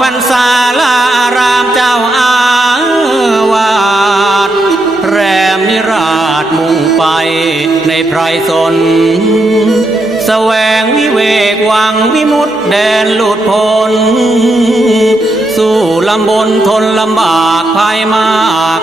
พรรษาลารามเจ้าอาวาสแรมนิราชมุ่งไปในไพรสนแสวงวิเวกวังวิมุตแดนหลุดพ้นสู้ลำบนทนลำบากภัยมาก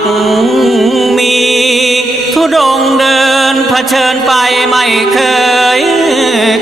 มี ทุดงเดินเผชิญไปไม่เคย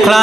คลา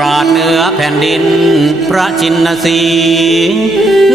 ราดเหนือแผ่นดิน พระจินสี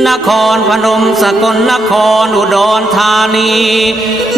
นครพนมสกลนครอุดรธานี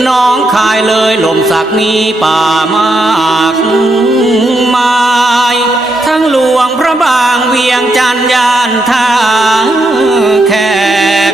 น้องคายเลยลมสักนี้ป่ามากมายทั้งหลวงพระบางเวียงจันยานท่าแขก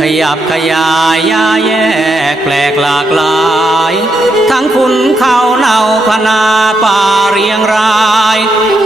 ขยับขยายยาแยกแปลกหลากหลาย ทั้งคุณเขาเนาพนาป่าเรียงราย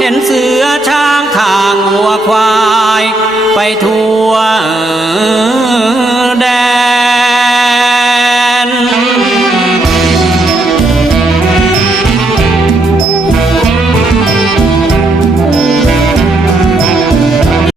เห็นเสือช้างทางวัวควาย ไปทั่ว